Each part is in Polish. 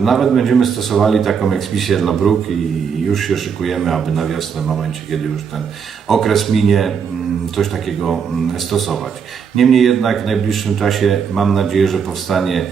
Nawet będziemy stosowali taką eksmisję dla bruk i już się szykujemy, aby na wiosnę, w momencie kiedy już ten okres minie, mm, coś takiego mm, stosować. Niemniej jednak w najbliższym czasie mam nadzieję, że powstanie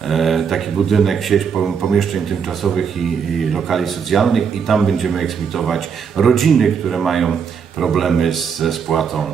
e, taki budynek, sieć pom- pomieszczeń tymczasowych i, lokali socjalnych i tam będziemy eksmitować rodziny, które mają problemy ze spłatą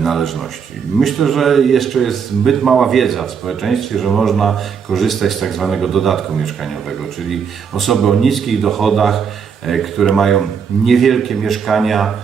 należności. Myślę, że jeszcze jest zbyt mała wiedza w społeczeństwie, że można korzystać z tak zwanego dodatku mieszkaniowego, czyli osoby o niskich dochodach, e, które mają niewielkie mieszkania,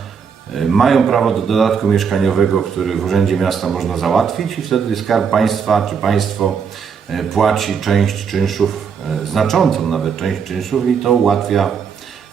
e, mają prawo do dodatku mieszkaniowego, który w Urzędzie Miasta można załatwić i wtedy Skarb Państwa czy państwo e, płaci część czynszów, znaczącą nawet część czynszów i to ułatwia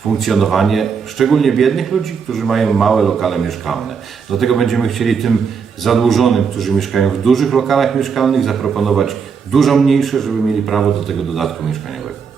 funkcjonowanie szczególnie biednych ludzi, którzy mają małe lokale mieszkalne. Dlatego będziemy chcieli tym zadłużonym, którzy mieszkają w dużych lokalach mieszkalnych, zaproponować dużo mniejsze, żeby mieli prawo do tego dodatku mieszkaniowego.